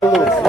Yeah!